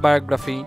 Biography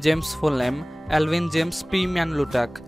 James' full name Alvin James P. Manlutac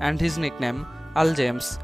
and his nickname Al James.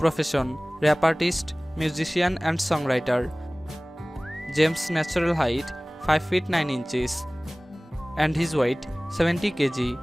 Profession Rap artist, musician, and songwriter. James' natural height 5 feet 9 inches and his weight 70 kg.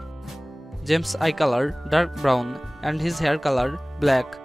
James' eye color dark brown and his hair color black.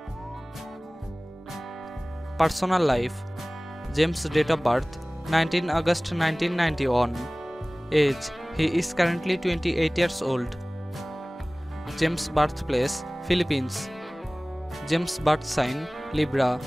Personal life James' date of birth 19 August 1991. Age He is currently 28 years old. James' birthplace Philippines. James' birth sign Libra.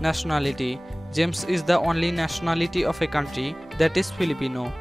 Nationality James is the only nationality of a country that is Filipino.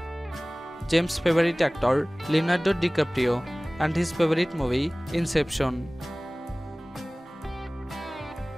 James' favorite actor Leonardo DiCaprio and his favorite movie Inception.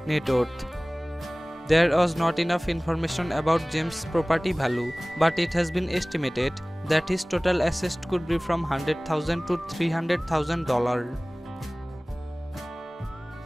Net worth There was not enough information about James' property value, but it has been estimated that his total assets could be from 100,000 to $300,000.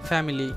Family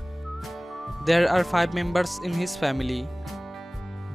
There are five members in his family.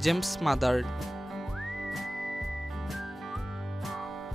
James' mother.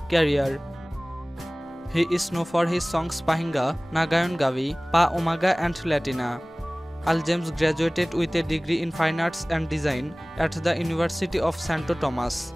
Career He is known for his songs Pahinga, Ngayong Gabi, Pa Umaga, and Latina. Al James graduated with a degree in Fine Arts and Design at the University of Santo Tomas.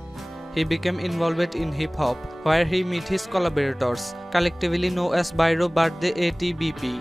He became involved in hip hop, where he met his collaborators, collectively known as Baryo Berde ATBP.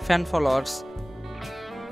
Fan followers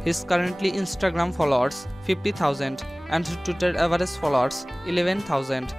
His currently Instagram followers 50,000 and Twitter average followers 11,000.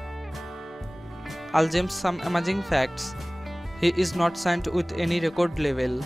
Al James some amazing facts. He is not signed with any record label.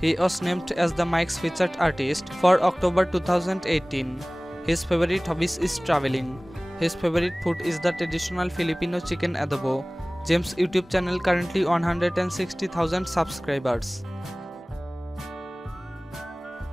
He was named as the Mike's featured artist for October 2018. His favorite hobbies is traveling. His favorite food is the traditional Filipino chicken adobo. James' YouTube channel currently 160,000 subscribers.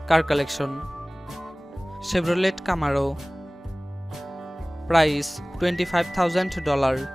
Car collection Chevrolet Camaro Price $25,000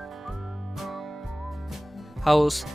House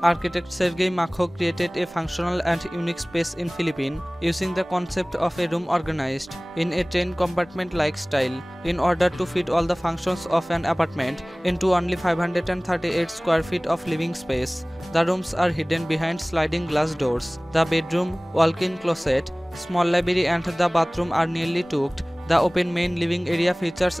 Architect Sergei Makho created a functional and unique space in Philippines using the concept of a room organized in a 10 compartment like style in order to fit all the functions of an apartment into only 538 square feet of living space. The rooms are hidden behind sliding glass doors. The bedroom, walk-in closet, small library and the bathroom are nearly tucked. The open main living area features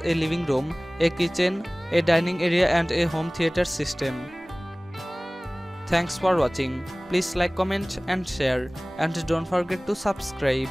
a living room, a kitchen, a dining area and a home theater system. Thanks for watching. Please like, comment and share and don't forget to subscribe.